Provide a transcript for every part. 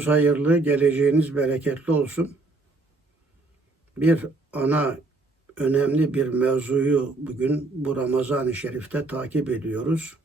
Gününüz hayırlı, geleceğiniz bereketli olsun. Bir ana önemli bir mevzuyu bugün bu Ramazan-ı Şerif'te takip ediyoruz.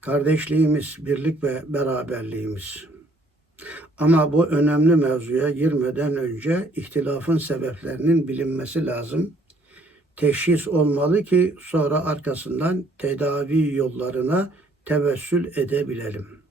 Kardeşliğimiz, birlik ve beraberliğimiz. Ama bu önemli mevzuya girmeden önce ihtilafın sebeplerinin bilinmesi lazım. Teşhis olmalı ki sonra arkasından tedavi yollarına tevessül edebilelim.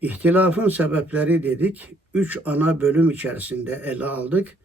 İhtilafın sebepleri dedik. Üç ana bölüm içerisinde ele aldık.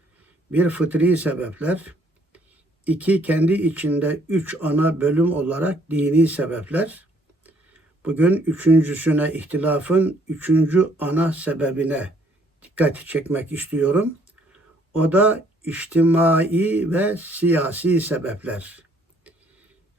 Bir fıtri sebepler, iki kendi içinde üç ana bölüm olarak dini sebepler. Bugün üçüncüsüne ihtilafın üçüncü ana sebebine dikkat çekmek istiyorum. O da içtimai ve siyasi sebepler.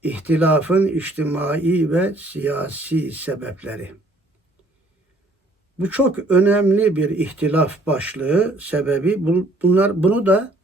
İhtilafın içtimai ve siyasi sebepleri. Bu çok önemli bir ihtilaf başlığı sebebi. Bunlar bunu da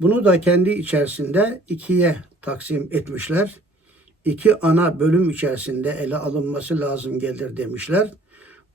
bunu da kendi içerisinde ikiye taksim etmişler. İki ana bölüm içerisinde ele alınması lazım gelir demişler.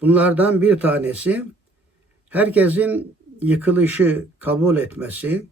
Bunlardan bir tanesi herkesin yıkılışı kabul etmesi,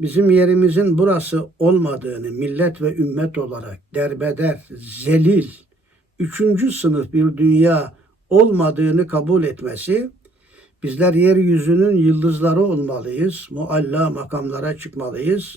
bizim yerimizin burası olmadığını millet ve ümmet olarak derbeder, zelil, üçüncü sınıf bir dünya olmadığını kabul etmesi, bizler yeryüzünün yıldızları olmalıyız, mualla makamlara çıkmalıyız,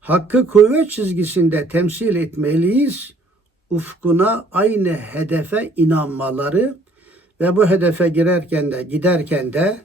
hakkı kuvvet çizgisinde temsil etmeliyiz, ufkuna aynı hedefe inanmaları ve bu hedefe girerken de giderken de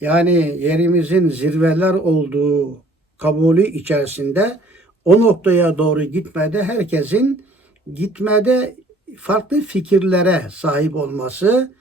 yani yerimizin zirveler olduğu kabulü içerisinde o noktaya doğru gitmede herkesin gitmede farklı fikirlere sahip olması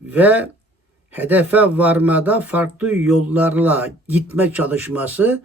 ve hedefe varmada farklı yollarla gitme çalışması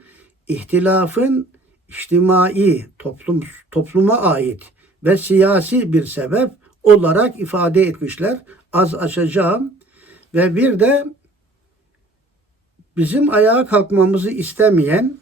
ihtilafın içtimai toplum topluma ait ve siyasi bir sebep olarak ifade etmişler. Az açacağım ve bir de bizim ayağa kalkmamızı istemeyen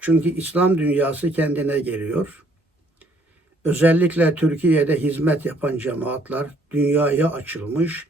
çünkü İslam dünyası kendine geliyor özellikle Türkiye'de hizmet yapan cemaatler dünyaya açılmış.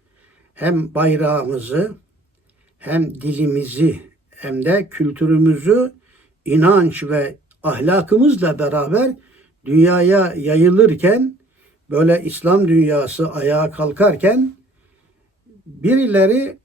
Hem bayrağımızı hem dilimizi hem de kültürümüzü inanç ve ahlakımızla beraber dünyaya yayılırken böyle İslam dünyası ayağa kalkarken birileri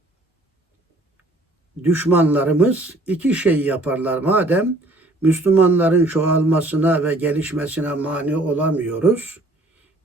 düşmanlarımız iki şey yaparlar madem Müslümanların çoğalmasına ve gelişmesine mani olamıyoruz.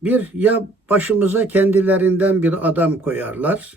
Bir ya başımıza kendilerinden bir adam koyarlar.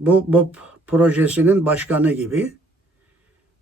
Bu, bu projesinin başkanı gibi.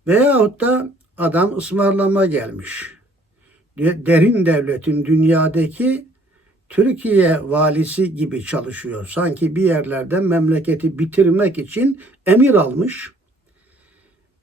Veyahut da adam ısmarlama gelmiş. Derin devletin dünyadaki Türkiye valisi gibi çalışıyor. Sanki bir yerlerden memleketi bitirmek için emir almış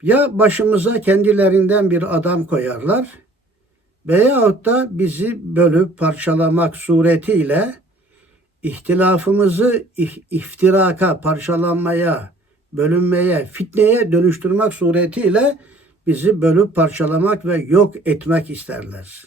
ya başımıza kendilerinden bir adam koyarlar veyahut da bizi bölüp parçalamak suretiyle ihtilafımızı iftiraka, parçalanmaya, bölünmeye, fitneye dönüştürmek suretiyle bizi bölüp parçalamak ve yok etmek isterler.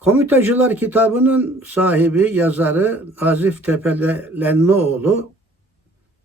Komitacılar kitabının sahibi, yazarı Nazif Tepelenlioğlu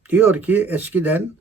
diyor ki eskiden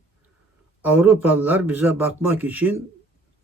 Avrupalılar bize bakmak için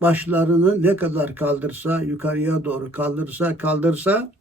başlarını ne kadar kaldırsa, yukarıya doğru kaldırsa, kaldırsa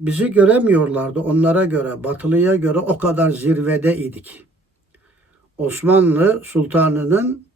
bizi göremiyorlardı. Onlara göre, batılıya göre o kadar zirvede idik. Osmanlı Sultanı'nın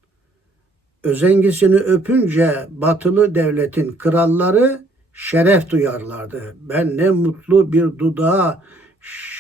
özengisini öpünce batılı devletin kralları şeref duyarlardı. Ben ne mutlu bir dudağa,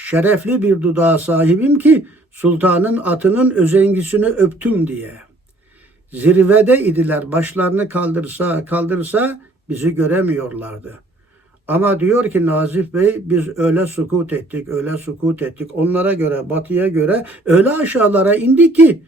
şerefli bir dudağa sahibim ki sultanın atının özengisini öptüm diye. Zirvede idiler. Başlarını kaldırsa kaldırsa bizi göremiyorlardı. Ama diyor ki Nazif Bey biz öyle sukut ettik, öyle sukut ettik. Onlara göre, batıya göre öyle aşağılara indik ki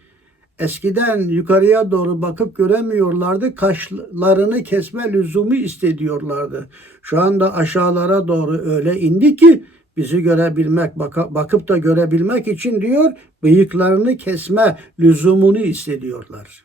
eskiden yukarıya doğru bakıp göremiyorlardı. Kaşlarını kesme lüzumu istediyorlardı. Şu anda aşağılara doğru öyle indi ki bizi görebilmek, bakıp da görebilmek için diyor bıyıklarını kesme lüzumunu hissediyorlar.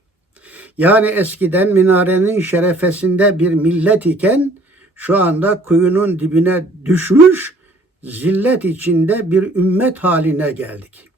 Yani eskiden minarenin şerefesinde bir millet iken şu anda kuyunun dibine düşmüş zillet içinde bir ümmet haline geldik.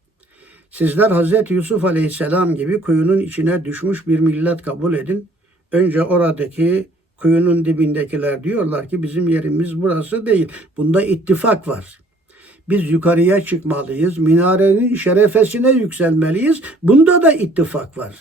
Sizler Hz. Yusuf Aleyhisselam gibi kuyunun içine düşmüş bir millet kabul edin. Önce oradaki kuyunun dibindekiler diyorlar ki bizim yerimiz burası değil. Bunda ittifak var. Biz yukarıya çıkmalıyız. Minarenin şerefesine yükselmeliyiz. Bunda da ittifak var.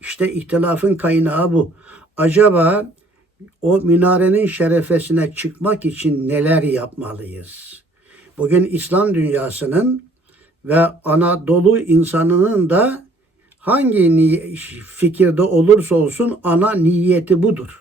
İşte ihtilafın kaynağı bu. Acaba o minarenin şerefesine çıkmak için neler yapmalıyız? Bugün İslam dünyasının ve Anadolu insanının da hangi fikirde olursa olsun ana niyeti budur.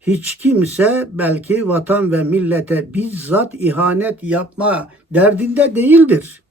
Hiç kimse belki vatan ve millete bizzat ihanet yapma derdinde değildir.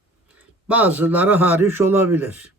Bazıları hariç olabilir.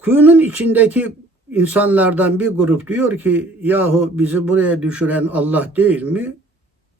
Kuyunun içindeki insanlardan bir grup diyor ki yahu bizi buraya düşüren Allah değil mi?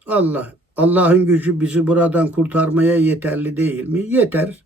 Allah. Allah'ın gücü bizi buradan kurtarmaya yeterli değil mi? Yeter.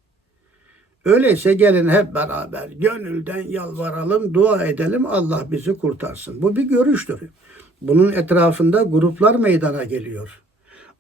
Öyleyse gelin hep beraber gönülden yalvaralım, dua edelim Allah bizi kurtarsın. Bu bir görüştür. Bunun etrafında gruplar meydana geliyor.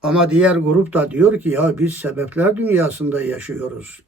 Ama diğer grup da diyor ki ya biz sebepler dünyasında yaşıyoruz.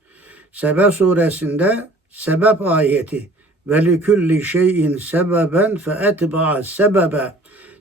Sebe suresinde sebep ayeti ve likulli şeyin sebeben fe etba'a sebebe.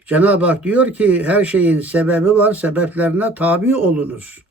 Cenab-ı Hak diyor ki her şeyin sebebi var, sebeplerine tabi olunuz.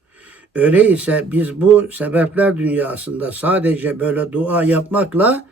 Öyleyse biz bu sebepler dünyasında sadece böyle dua yapmakla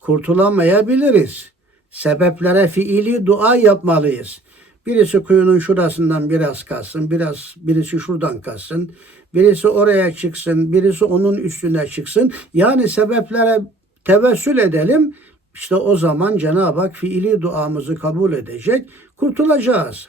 kurtulamayabiliriz. Sebeplere fiili dua yapmalıyız. Birisi kuyunun şurasından biraz kassın, biraz birisi şuradan kassın, birisi oraya çıksın, birisi onun üstüne çıksın. Yani sebeplere tevessül edelim. İşte o zaman Cenab-ı Hak fiili duamızı kabul edecek, kurtulacağız.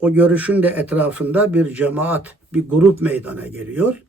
O görüşün de etrafında bir cemaat, bir grup meydana geliyor.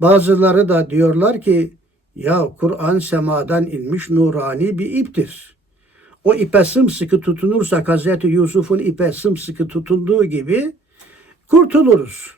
Bazıları da diyorlar ki ya Kur'an semadan inmiş nurani bir iptir. O ipe sımsıkı tutunursak Hazreti Yusuf'un ipe sımsıkı tutunduğu gibi kurtuluruz.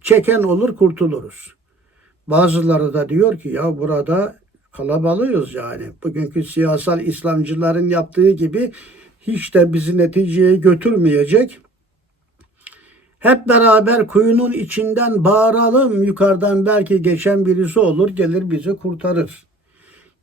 Çeken olur kurtuluruz. Bazıları da diyor ki ya burada kalabalığız yani. Bugünkü siyasal İslamcıların yaptığı gibi hiç de bizi neticeye götürmeyecek. Hep beraber kuyunun içinden bağıralım. Yukarıdan belki geçen birisi olur gelir bizi kurtarır.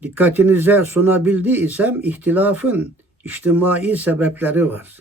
Dikkatinize sunabildiysem ihtilafın içtimai sebepleri var.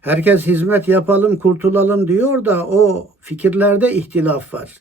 Herkes hizmet yapalım kurtulalım diyor da o fikirlerde ihtilaf var.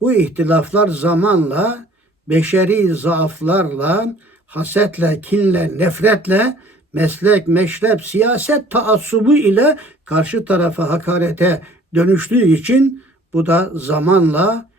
Bu ihtilaflar zamanla beşeri zaaflarla, hasetle, kinle, nefretle, meslek, meşrep, siyaset taassubu ile karşı tarafa hakarete dönüştüğü için bu da zamanla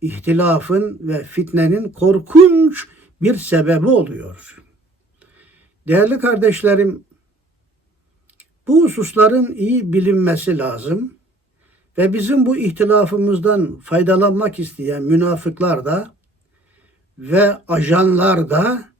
ihtilafın ve fitnenin korkunç bir sebebi oluyor. Değerli kardeşlerim, bu hususların iyi bilinmesi lazım ve bizim bu ihtilafımızdan faydalanmak isteyen münafıklar da ve ajanlar da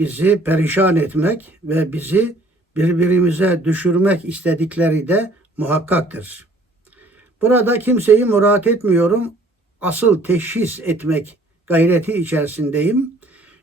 bizi perişan etmek ve bizi birbirimize düşürmek istedikleri de muhakkaktır. Burada kimseyi murat etmiyorum. Asıl teşhis etmek gayreti içerisindeyim.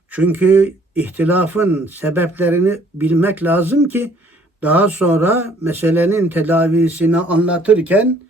Çünkü ihtilafın sebeplerini bilmek lazım ki daha sonra meselenin tedavisini anlatırken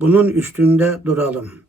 bunun üstünde duralım.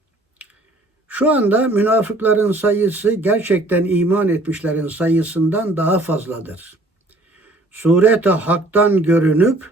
Şu anda münafıkların sayısı gerçekten iman etmişlerin sayısından daha fazladır. Surete haktan görünüp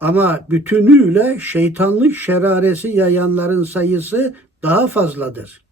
ama bütünüyle şeytanlık şeraresi yayanların sayısı daha fazladır.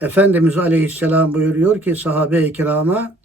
Efendimiz Aleyhisselam buyuruyor ki sahabe-i kirama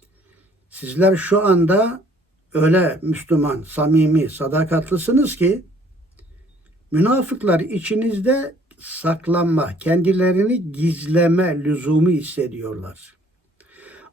sizler şu anda öyle Müslüman, samimi, sadakatlısınız ki münafıklar içinizde saklanma, kendilerini gizleme lüzumu hissediyorlar.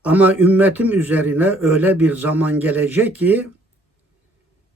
Ama ümmetim üzerine öyle bir zaman gelecek ki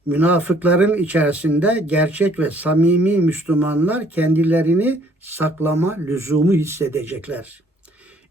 münafıkların içerisinde gerçek ve samimi Müslümanlar kendilerini saklama lüzumu hissedecekler.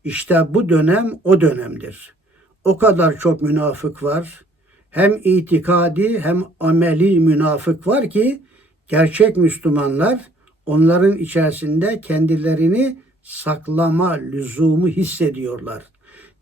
İşte bu dönem o dönemdir. O kadar çok münafık var. Hem itikadi hem ameli münafık var ki gerçek Müslümanlar onların içerisinde kendilerini saklama lüzumu hissediyorlar.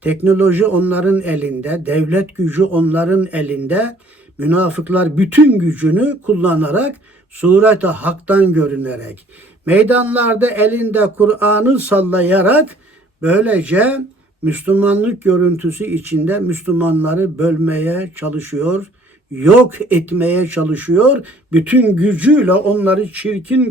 Teknoloji onların elinde, devlet gücü onların elinde. Münafıklar bütün gücünü kullanarak surete haktan görünerek Meydanlarda elinde Kur'an'ı sallayarak böylece Müslümanlık görüntüsü içinde Müslümanları bölmeye çalışıyor, yok etmeye çalışıyor. Bütün gücüyle onları çirkin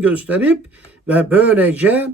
gösterip ve böylece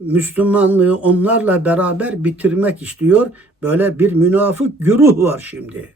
Müslümanlığı onlarla beraber bitirmek istiyor. Böyle bir münafık güruh var şimdi.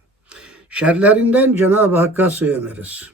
Şerlerinden Cenab-ı Hakk'a sığınırız.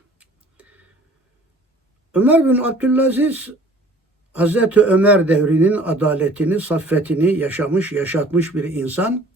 Ömer bin Abdülaziz Hazreti Ömer devrinin adaletini, saffetini yaşamış, yaşatmış bir insan.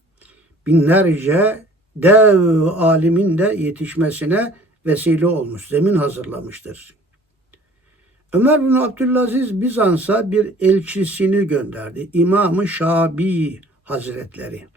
Binlerce dev alimin de yetişmesine vesile olmuş, zemin hazırlamıştır. Ömer bin Abdülaziz Bizans'a bir elçisini gönderdi. İmam-ı Şabi Hazretleri.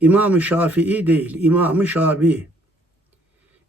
İmam-ı Şafii değil, İmam-ı Şabi.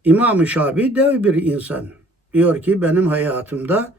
İmam-ı Şabi dev bir insan. Diyor ki benim hayatımda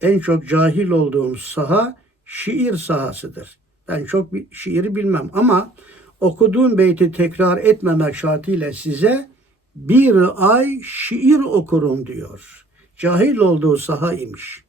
en çok cahil olduğum saha şiir sahasıdır. Ben çok bir şiiri bilmem ama okuduğum beyti tekrar etmemek şartıyla size bir ay şiir okurum diyor. Cahil olduğu saha imiş.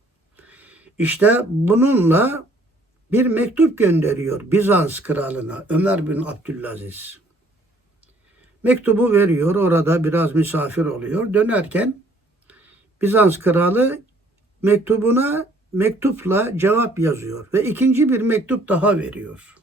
İşte bununla bir mektup gönderiyor Bizans kralına Ömer bin Abdülaziz. Mektubu veriyor, orada biraz misafir oluyor. Dönerken Bizans kralı mektubuna mektupla cevap yazıyor ve ikinci bir mektup daha veriyor.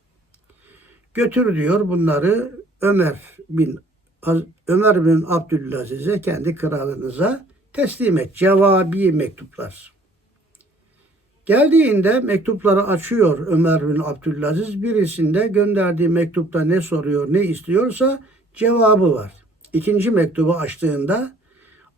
Götür diyor bunları Ömer bin Ömer bin Abdülaziz'e kendi kralınıza teslim et. Cevabi mektuplar. Geldiğinde mektupları açıyor Ömer bin Abdülaziz. Birisinde gönderdiği mektupta ne soruyor, ne istiyorsa cevabı var. İkinci mektubu açtığında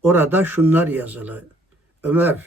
orada şunlar yazılı. Ömer,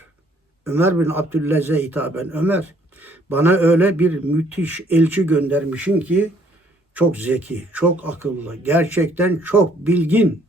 Ömer bin Abdülaziz'e hitaben Ömer, bana öyle bir müthiş elçi göndermişin ki çok zeki, çok akıllı, gerçekten çok bilgin.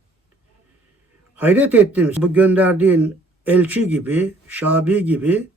Hayret ettim bu gönderdiğin elçi gibi, Şabi gibi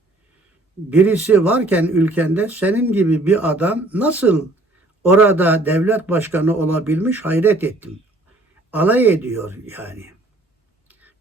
birisi varken ülkende senin gibi bir adam nasıl orada devlet başkanı olabilmiş hayret ettim. Alay ediyor yani.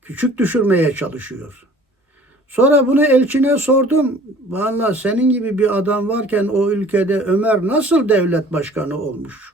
Küçük düşürmeye çalışıyor. Sonra bunu elçine sordum. Valla senin gibi bir adam varken o ülkede Ömer nasıl devlet başkanı olmuş?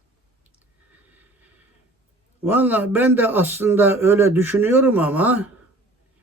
Valla ben de aslında öyle düşünüyorum ama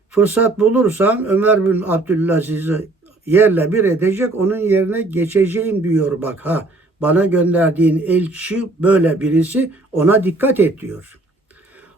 fırsat bulursam Ömer bin Abdülaziz'i yerle bir edecek, onun yerine geçeceğim diyor bak ha. Bana gönderdiğin elçi böyle birisi ona dikkat et diyor.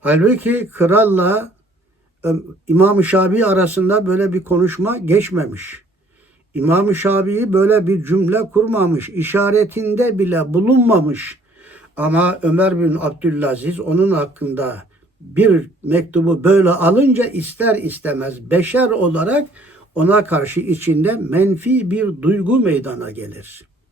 Halbuki kralla İmam-ı Şabii arasında böyle bir konuşma geçmemiş. İmam-ı Şabii böyle bir cümle kurmamış, işaretinde bile bulunmamış. Ama Ömer bin Abdülaziz onun hakkında bir mektubu böyle alınca ister istemez beşer olarak ona karşı içinde menfi bir duygu meydana gelir.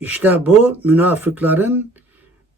İşte bu münafıkların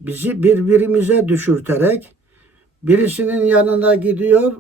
bizi birbirimize düşürterek birisinin yanına gidiyor,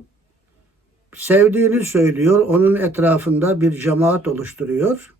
sevdiğini söylüyor, onun etrafında bir cemaat oluşturuyor.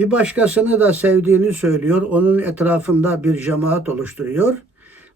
Bir başkasını da sevdiğini söylüyor, onun etrafında bir cemaat oluşturuyor.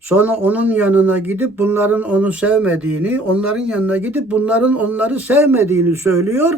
Sonra onun yanına gidip bunların onu sevmediğini, onların yanına gidip bunların onları sevmediğini söylüyor.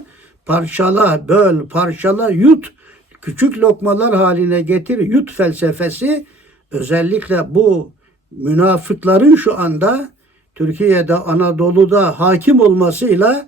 Parçala, böl, parçala, yut, küçük lokmalar haline getir, yut felsefesi. Özellikle bu münafıkların şu anda Türkiye'de, Anadolu'da hakim olmasıyla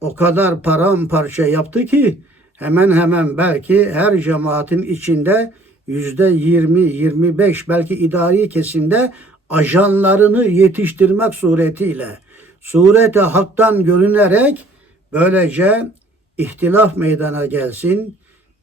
o kadar paramparça yaptı ki hemen hemen belki her cemaatin içinde yüzde 20, 25 belki idari kesinde ajanlarını yetiştirmek suretiyle surete haktan görünerek böylece ihtilaf meydana gelsin,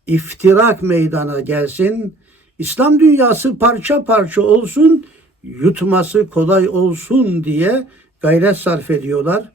iftirak meydana gelsin, İslam dünyası parça parça olsun, yutması kolay olsun diye gayret sarf ediyorlar.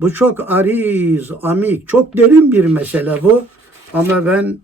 Bu çok ariz, amik, çok derin bir mesele bu. Ama ben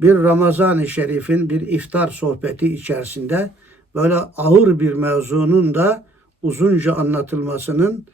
bir Ramazan-ı Şerif'in bir iftar sohbeti içerisinde böyle ağır bir mevzunun da uzunca anlatılmasının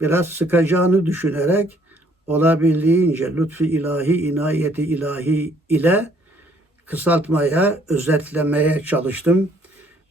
biraz sıkacağını düşünerek olabildiğince lütfu ilahi, inayeti ilahi ile kısaltmaya, özetlemeye çalıştım.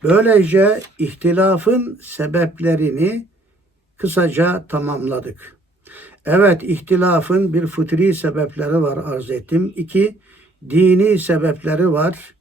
Böylece ihtilafın sebeplerini kısaca tamamladık. Evet, ihtilafın bir fıtri sebepleri var arz ettim. İki, dini sebepleri var.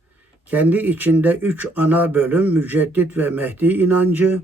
Kendi içinde üç ana bölüm müceddit ve Mehdi inancı,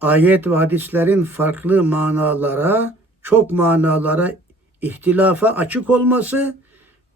ayet ve hadislerin farklı manalara, çok manalara ihtilafa açık olması,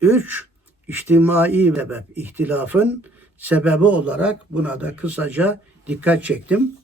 üç içtimai sebep, ihtilafın sebebi olarak buna da kısaca dikkat çektim.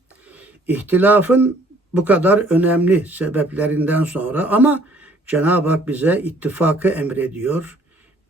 İhtilafın bu kadar önemli sebeplerinden sonra ama Cenab-ı Hak bize ittifakı emrediyor.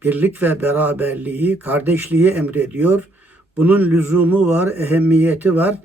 Birlik ve beraberliği, kardeşliği emrediyor. Bunun lüzumu var, ehemmiyeti var.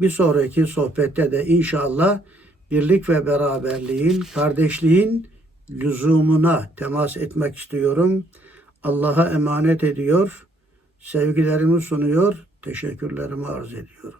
Bir sonraki sohbette de inşallah birlik ve beraberliğin, kardeşliğin lüzumuna temas etmek istiyorum. Allah'a emanet ediyor. Sevgilerimi sunuyor. Teşekkürlerimi arz ediyorum.